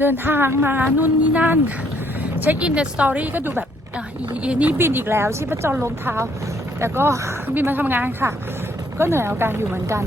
เดินทางมานู่นนี่นั่น เช็คอินในสตอรี่ก็ดูแบบอะอีอีนี่บินอีกแล้วชีพจรลมเท้า แต่ก็บินมาทำงานค่ะ ก็เหนื่อยเอาการอยู่เหมือนกัน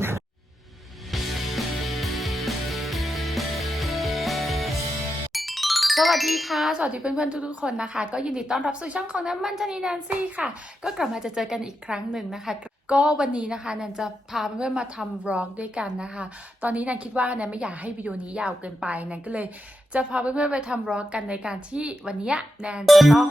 สวัสดีค่ะ สวัสดีเพื่อนๆทุกๆคนนะคะ ก็ยินดีต้อนรับสู่ช่องของน้ำมันชนีแนนซี่ค่ะ ก็กลับมาจะเจอกันอีกครั้งหนึ่งนะคะ ก็วันนี้นะคะแนนจะพาเพื่อนมาทำวล็อกด้วยกันนะคะ ตอนนี้แนนคิดว่าแนนไม่อยากให้วิดีโอนี้ยาวเกินไปแนนก็เลยจะพาเพื่อนๆไปทำวล็อกกันในการที่วันนี้แนนจะต้อง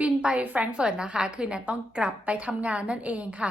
บินไปแฟรงก์เฟิร์ตนะคะ คือแนนต้องกลับไปทำงานนั่นเองค่ะ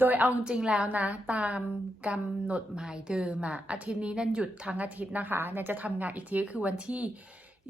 โดยเอาจริงแล้วนะ ตามกำหนดหมายเดิมอะอาทิตย์นี้แนนหยุดทั้งอาทิตย์นะคะแนนจะทำงานอีกทีก็คือวันที่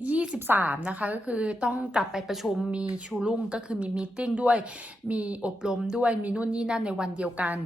23 นะคะ ก็คือต้องกลับไปประชุมมีชูรุ่งก็คือมีมีติ้งด้วย มีอบรมด้วยมีนู่นนี่นั่นในวันเดียวกัน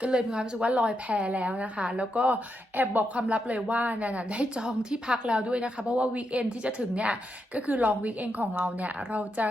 ก็เลยมีความรู้สึกว่าลอยแพแล้วนะคะ แล้วก็แอบบอกความลับเลยว่าแนนนะได้จองที่พักแล้วด้วยนะคะ เพราะว่าวีคเอนที่จะถึงเนี่ยก็คือลองวีคเอนของเราเนี่ยเราจะ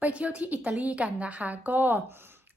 ไปเที่ยวที่อิตาลีกันนะคะ ก็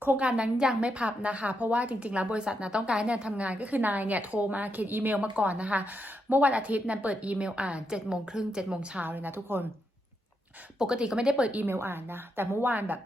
โครงการนั้นยังไม่พับนะคะ เพราะว่าจริงๆแล้วบริษัทนะต้องการให้แนนทำงานก็คือนายเนี่ยโทรมาเขียนอีเมลมาก่อนนะคะ เมื่อวันอาทิตย์แนนเปิดอีเมลอ่าน7จ็ดโมงครึ่งเจ็ดโมงเช้าเลยนะทุกคน ปกติก็ไม่ได้เปิดอีเมลอ่านนะ แต่เมื่อวานแบบ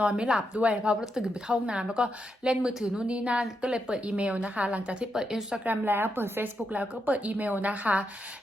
นอนไม่หลับด้วยเพราะว่าตื่นไปเข้าห้องน้ำแล้วก็เล่นมือถือนู่นนี่นั่นก็เลยเปิดอีเมลนะคะ หลังจากที่เปิด Instagram แล้วเปิด Facebook แล้วก็เปิดอีเมลนะคะ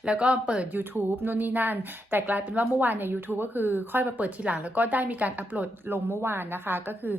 แล้วก็เปิด YouTube นู่นนี่นั่น แต่กลายเป็นว่าเมื่อวานเนี่ย YouTube ก็คือค่อยมาเปิดทีหลัง แล้วก็ได้มีการอัปโหลดลงเมื่อวานนะคะ ก็คือ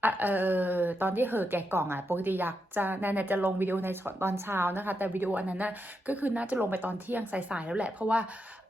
เอ่อตอนที่เหอแกะกล่องอะปกติอยากจะแนนจะลงวิดีโอในตอนเช้านะคะ แต่วิดีโออันนั้นน่ะก็คือน่าจะลงไปตอนเที่ยงสายๆแล้วแหละ เพราะว่า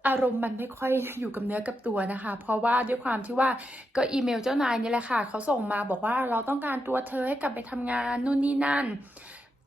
อารมณ์มันไม่ค่อยอยู่กับเนื้อกับตัวนะคะ เพราะว่าด้วยความที่ว่าก็อีเมลเจ้านายนี่แหละค่ะเขาส่งมาบอกว่าเราต้องการตัวเธอให้กลับไปทำงานนู่นนี่นั่น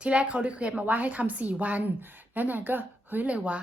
ที่แรกเขารีเควสมาว่าให้ทำสี่วัน แล้วแนนก็เฮ้ยเลยวะ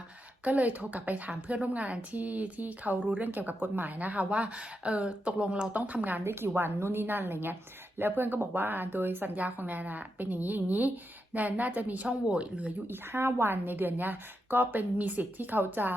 ก็เลยโทรกลับไปถามเพื่อนร่วมงานที่ที่เขารู้เรื่องเกี่ยวกับกฎหมายนะคะ ว่าเออตกลงเราต้องทำงานได้กี่วันนู่นนี่นั่นอะไรเงี้ย แล้วเพื่อนก็บอกว่าโดยสัญญาของแนนอะเป็นอย่างนี้อย่างนี้ แนนน่าจะมีช่องโหว่เหลืออยู่อีก 5 วันในเดือนเนี้ยก็เป็นมีสิทธิ์ที่เขาจะ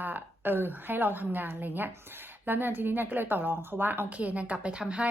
เออให้เราทำงานอะไรเงี้ยแล้วแนนทีนี้แนนก็เลยต่อรองเขาว่าโอเคแนนกลับไปทำให้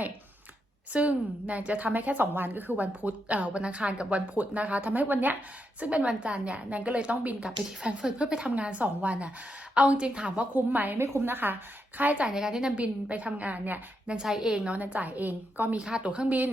ซึ่งแนนจะทำให้แค่ 2 วันก็คือวันพุธเอ่อวันอังคารกับวันพุธนะคะทำให้วันเนี้ยซึ่งเป็นวันจันทร์เนี่ยแนนก็เลยต้องบินกลับไปที่แฟรงก์เฟิร์ตเพื่อไปทำงาน 2 วันอะเอาจริงถามว่าคุ้มไหมไม่คุ้มนะคะ ค่าใช้จ่ายในการที่แนนบินไปทำงานเนี่ยแนนใช้เองเนาะแนนจ่ายเองก็มีค่าตั๋วเครื่องบิน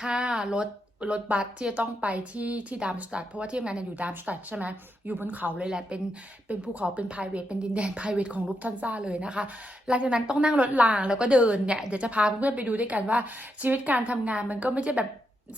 ค่ารถ รถบัสที่จะต้องไปที่ที่ดามสตัดเพราะว่าที่ทำงานเนี่ยอยู่ดามสตัดใช่ไหมอยู่บนเขาเลยแหละเป็นเป็นภูเขาเป็น p r i v a t เป็นดินแดน p r i v a t ของลุฟทันซ่าเลยนะคะ หลังจากนั้นต้องนั่งรถรางแล้วก็เดินเนี่ยเดี๋ยวจะพาเพื่อนไปดูด้วยกันว่า ชีวิตการทำงานมันก็ไม่ใช่แบบ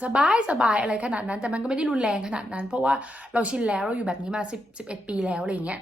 สบายสบายอะไรขนาดนั้น แต่มันก็ไม่ได้รุนแรงขนาดนั้น เพราะว่าเราชินแล้วเราอยู่แบบนี้มา10 11 ปีแล้วอะไรอย่างเงี้ย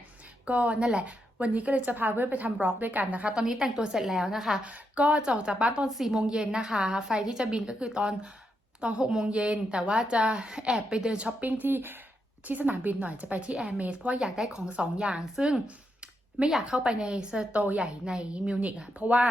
ก็นั่นแหละวันนี้ก็เลยจะพาเพื่อนไปทำบล็อกด้วยกันนะคะ ตอนนี้แต่งตัวเสร็จแล้วนะคะ ก็จะออกจากบ้านตอน4โมงเย็นนะคะ ไฟที่จะบินก็คือตอน ตอน6โมงเย็นแต่ว่าจะแอบไปเดินช้อปปิ้งที่ที่สนามบินหน่อยจะไปที่ Air m a z เพราะว่าอยากได้ของสองอย่าง ซึ่งไม่อยากเข้าไปในสโตร์ใหญ่ในมิวนิกอะเพราะว่า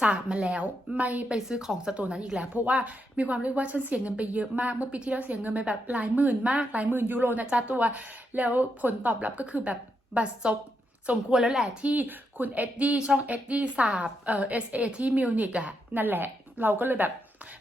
สาบมาแล้วไม่ไปซื้อของสโตร์นั้นอีกแล้ว เพราะว่ามีความเรียกว่าฉันเสียเงินไปเยอะมาก เมื่อปีที่แล้วเสียเงินไปแบบหลายหมื่นมากหลายหมื่นยูโรนะจ๊ะตัว แล้วผลตอบรับก็คือแบบบัตรซบสมควรแล้วแหละที่คุณเอ็ดดี้ช่องเอ็ดดี้สาบเอ่อ SA ที่มิวนิกอะนั่นแหละ เราก็เลยแบบ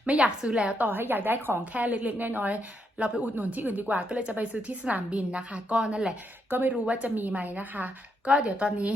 ไม่อยากซื้อแล้วต่อให้อยากได้ของแค่เล็ก ๆ น้อยๆเราไปอุดหนุนที่อื่นดีกว่า ก็เลยจะไปซื้อที่สนามบินนะคะ ก็นั่นแหละ ก็ไม่รู้ว่าจะมีไหมนะคะ ก็เดี๋ยวตอนนี้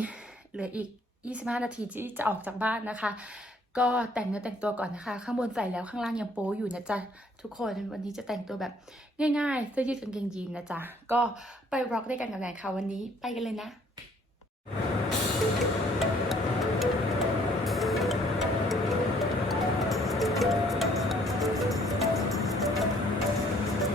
เหลืออีก 25 นาทีที่จะออกจากบ้านนะคะ ก็แต่งเนื้อแต่งตัวก่อนนะคะ ข้างบนใส่แล้วข้างล่างยังโป๊อยู่นะจ๊ะทุกคนวันนี้จะแต่งตัวแบบง่ายๆเสื้อยืดกางเกงยีนนะจ๊ะก็ไปบล็อกด้วยกันกับแนนค่ะวันนี้ไปกันเลยนะ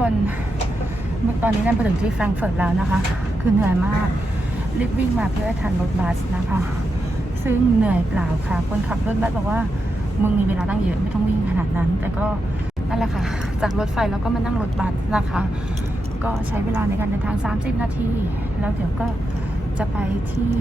คนตอนนี้นั่นไปถึงที่แฟรงก์เฟิร์ตแล้วนะคะ คือเหนื่อยมาก รีบวิ่งมาเพื่อทันรถบัสนะคะ ซึ่งเหนื่อยเปล่าค่ะ คนขับรถบัสบอกว่า มึงมีเวลาตั้งเยอะไม่ต้องวิ่งขนาดนั้น แต่ก็นั่นแหละค่ะ จากรถไฟแล้วก็มานั่งรถบัสนะคะ ก็ใช้เวลาในการเดินทาง 30 นาที แล้วเดี๋ยวก็จะไปที่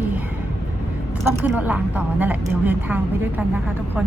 ต้องขึ้นรถรางต่อนั่นแหละ เดี๋ยวเดินทางไปด้วยกันนะคะ ทุกคน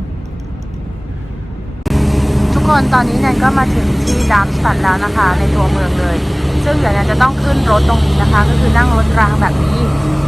กคนตอนนี้แนนก็มาถึงที่ดามสตัดแล้วนะคะ ในตัวเมืองเลย ซึ่งเดี๋ยวแนนจะต้องขึ้นรถตรงนี้นะคะ ก็คือนั่งรถรางแบบนี้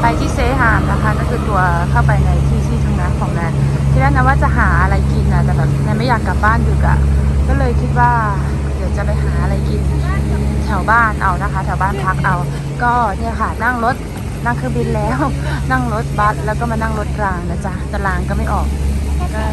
ไปที่เซฮามนะคะ ก็คือตัวเข้าไปในที่ที่ทำงานของแนนที่แรกนะว่าจะหาอะไรกินนะแต่แบบแนนไม่อยากกลับบ้านดึกอะ่ะก็เลยคิดว่าเดี๋ยวจะไปหาอะไรกินแถวบ้านเอานะคะ แถวบ้านพักเอา ก็เนี่ยค่ะนั่งรถนั่งเครื่องบินแล้ว นั่งรถบัสแล้วก็มานั่งรถรางนะจ๊ะแต่รางก็ไม่ออกก็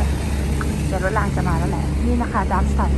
ดี๋ยวรถรางจะมาแล้วแหละ นี่นะคะดับสัน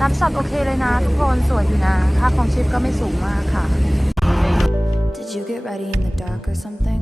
ดับสันโอเคเลยนะ ทุกคนสวยอยู่นะ ค่าของชีพก็ไม่สูงมากค่ะ Did you get ready in the dark or something?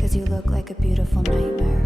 Cause you look like a beautiful nightmare.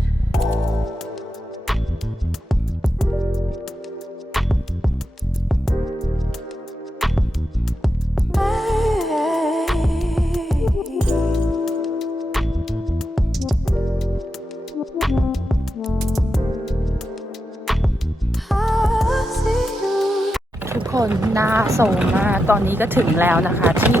คนน่าโสมมากตอนนี้ก็ถึงแล้วนะคะที่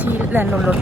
ที่แลนด์ลงรถ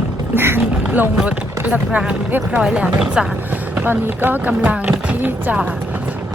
ลงรถรับรางเรียบร้อยแล้วนะจ๊ะตอนนี้ก็กำลังที่จะ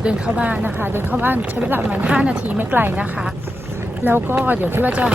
เดินเข้าบ้านนะคะ เดินเข้าบ้านใช้เวลาประมาณ5นาทีไม่ไกลนะคะ แล้วก็เดี๋ยวคิดว่าจะ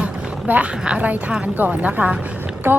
แวะหาอะไรทานก่อนนะคะ ก็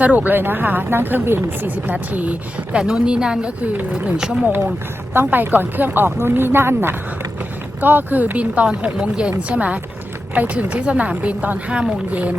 สรุปเลยนะคะ นั่งเครื่องบิน 40 นาที แต่นู่นนี่นั่นก็คือ 1 ชั่วโมง ต้องไปก่อนเครื่องออกนู่นนี่นั่นน่ะ ก็คือบินตอน6โมงเย็นใช่ไหมไปถึงที่สนามบินตอน5โมงเย็น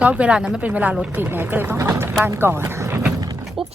ก็เวลานั้นไม่เป็นเวลารถติดไงก็เลยต้องออกจากบ้านก่อนอุ๊บ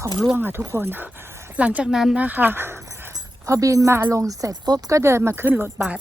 ของล่วงอะทุกคน หลังจากนั้นนะคะ พอบินมาลงเสร็จปุ๊บก็เดินมาขึ้นรถบัส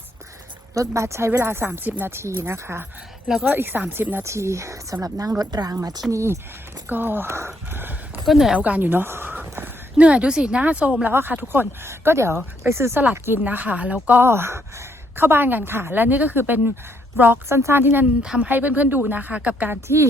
รถบัสใช้เวลา 30 นาทีนะคะ แล้วก็อีก 30 นาทีสำหรับนั่งรถรางมาที่นี่ ก็ก็เหนื่อยเอาการอยู่เนาะ เหนื่อยดูสิหน้าโซมแล้วค่ะ ทุกคนก็เดี๋ยวไปซื้อสลัดกินนะคะ แล้วก็เข้าบ้านกันค่ะ และนี่ก็คือเป็นบล็อกสั้นๆที่นันทำให้เพื่อนๆดูนะคะ กับการที่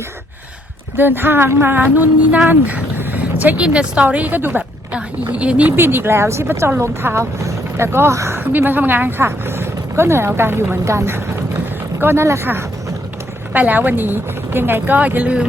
เดินทางมานู่นนี่นั่น เช็คอินในสตอรี่ก็ดูแบบอะอีนี่บินอีกแล้วชีพจรลงเท้า แต่ก็บินมาทำงานค่ะ ก็เหนื่อยเอาการอยู่เหมือนกัน ก็นั่นแหละค่ะ ไปแล้ววันนี้ยังไงก็อย่าลืม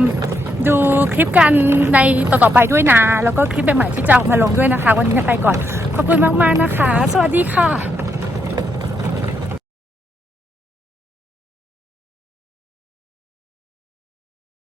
ดู คลิปกันในต่อๆไปด้วยนะ แล้วก็คลิปใหม่ๆที่จะออกมาลงด้วยนะคะ วันนี้ไปก่อน ขอบคุณมากๆนะคะ สวัสดีค่ะ